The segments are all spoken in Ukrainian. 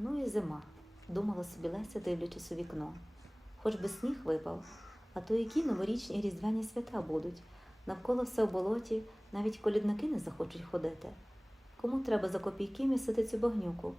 Ну і зима, думала собі Леся, дивлячись у вікно. Хоч би сніг випав, а то які новорічні і різдвяні свята будуть. Навколо все в болоті, навіть колідники не захочуть ходити. Кому треба за копійки місити цю багнюку?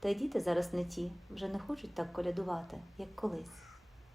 Та й діти зараз не ті, вже не хочуть так колядувати, як колись.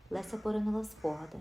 Леся поринула спогади.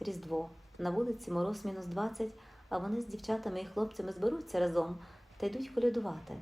Різдво. На вулиці мороз мінус 20, а вони з дівчатами і хлопцями зберуться разом та йдуть колядувати.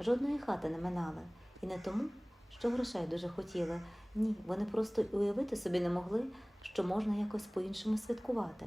Жодної хати не минали, і не тому, що грошей дуже хотіли. Ні, вони просто уявити собі не могли, що можна якось по-іншому святкувати.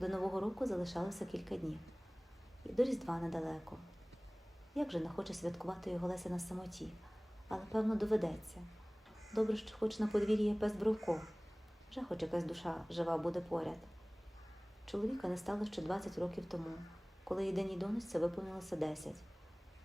До Нового року залишалося кілька днів, і до Різдва недалеко. Як же не хоче святкувати його Леся на самоті, але певно доведеться. Добре, що хоч на подвір'ї є пес Бровко, вже хоч якась душа жива буде поряд. Чоловіка не стало ще 20 років тому, коли єдиній донечці виповнилося 10.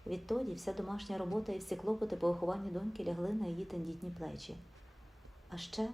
Відтоді вся домашня робота і всі клопоти по вихованню доньки лягли на її тендітні плечі. А ще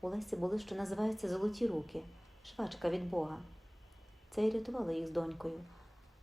у Лесі були, що називається золоті руки, швачка від Бога. Це і рятувало їх з донькою.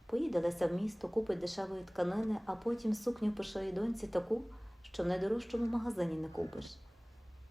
Поїде Леся в місто, купить дешевої тканини, а потім сукню пошиє доньці таку, що в найдорожчому магазині не купиш.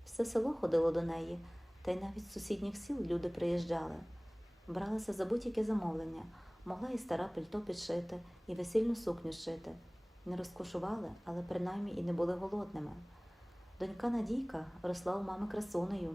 Все село ходило до неї, та й навіть з сусідніх сіл люди приїжджали. Бралася за будь-яке замовлення, могла і стара пальто підшити, і весільну сукню шити. Не розкошували, але принаймні і не були голодними. Донька Надійка росла у мами красунею,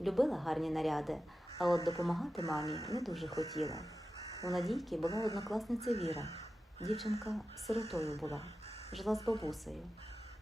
любила гарні наряди, а от допомагати мамі не дуже хотіла. У Надійки була однокласниця Віра. Дівчинка сиротою була, жила з бабусею.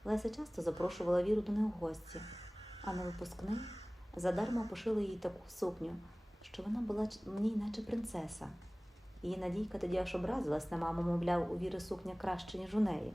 Леся часто запрошувала Віру до неї в гості, а на випускний задарма пошили їй таку сукню, що вона була в ній наче принцеса. Її Надійка тоді аж образилась на маму, мовляв, у Віри сукня краще, ніж у неї.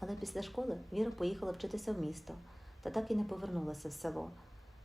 Але після школи Віра поїхала вчитися в місто та так і не повернулася в село.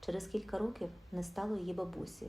Через кілька років не стало її бабусі.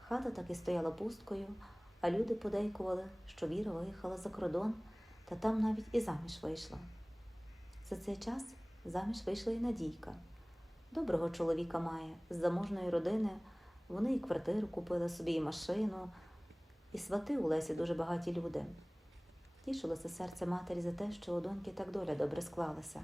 Хата так і стояла пусткою, а люди подейкували, що Віра виїхала за кордон та там навіть і заміж вийшла. За цей час заміж вийшла і Надійка. Доброго чоловіка має, з заможної родини. Вони і квартиру купили собі, і машину, і свати у Лесі дуже багаті люди. Тішилося серце матері за те, що у доньки так доля добре склалася.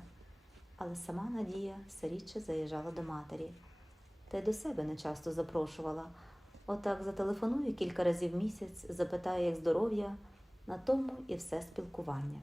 Але сама Надія все рідше заїжджала до матері, та й до себе не часто запрошувала. Отак зателефонує кілька разів в місяць, запитає, як здоров'я, на тому і все спілкування.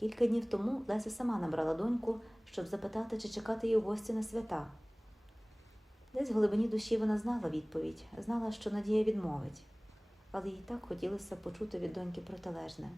Кілька днів тому Леся сама набрала доньку, щоб запитати, чи чекати її в гості на свята. Десь в глибині душі вона знала відповідь, знала, що Надія відмовить. Але їй так хотілося почути від доньки протилежне,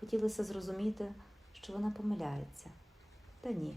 хотілося зрозуміти, що вона помиляється. Та ні.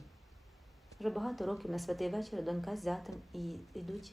Вже багато років на святий вечір донька з зятем і йдуть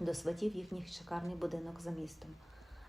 до сватів їхній шикарний будинок за містом.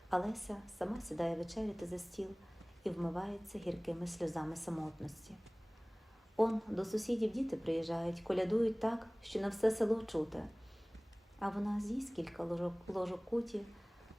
А Леся сама сідає вечеряти за стіл і вмивається гіркими сльозами самотності. Он до сусідів діти приїжджають, колядують так, що на все село чути. А вона з'їсть кілька ложок, ложок куті,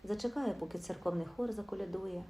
зачекає, поки церковний хор заколядує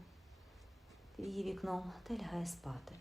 її вікном та лягає спати.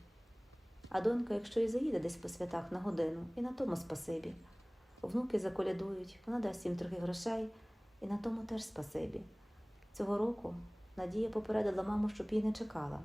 А донька, якщо і заїде десь по святах на годину, і на тому спасибі. Внуки заколядують, вона дасть їм трохи грошей, і на тому теж спасибі. Цього року Надія попередила маму, щоб її не чекала.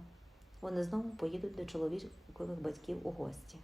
Вони знову поїдуть до чоловікових батьків у гості.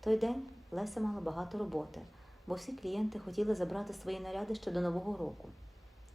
В той день Леся мала багато роботи, бо всі клієнти хотіли забрати свої наряди ще до Нового року.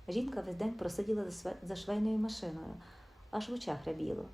Жінка весь день просиділа за швейною машиною, аж в очах рябіло.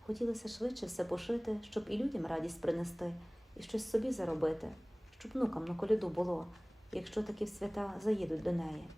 Хотілося швидше все пошити, щоб і людям радість принести, і щось собі заробити, щоб внукам на коляду було, якщо таки в свята заїдуть до неї.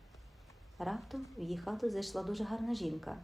Раптом в її хату зайшла дуже гарна жінка,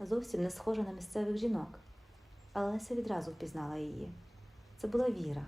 зовсім не схожа на місцевих жінок. Але Леся відразу впізнала її. Це була Віра.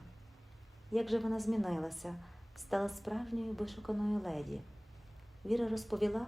Як же вона змінилася, стала справжньою вишуканою леді. Віра розповіла,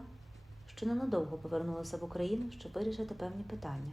що ненадовго повернулася в Україну, щоб вирішити певні питання,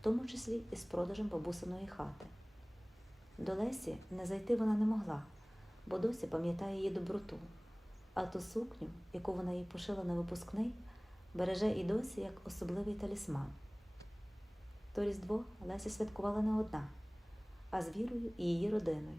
в тому числі і з продажем бабусиної хати. До Лесі не зайти вона не могла, бо досі пам'ятає її доброту, а ту сукню, яку вона їй пошила на випускний, береже і досі як особливий талісман. То Різдво Леся святкувала не одна, а з Вірою і її родиною.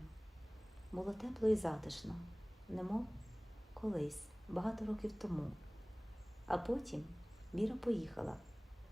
Було тепло і затишно, немов колись, багато років тому. А потім Віра поїхала,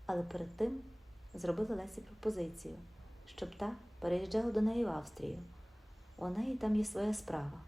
але перед тим зробила Лесі пропозицію, щоб та переїжджала до неї в Австрію. У неї там є своя справа.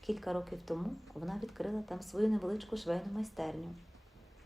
Кілька років тому вона відкрила там свою невеличку швейну майстерню.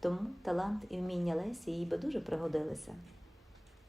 Тому талант і вміння Лесі їй би дуже пригодилися.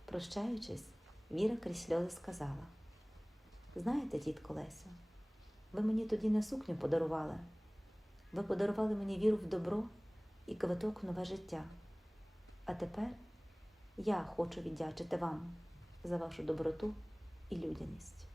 Прощаючись, Віра крізь сльози сказала: Знаєте, тітко Лесю, ви мені тоді не сукню подарували. Ви подарували мені віру в добро і квиток в нове життя. А тепер я хочу віддячити вам за вашу доброту і людяність.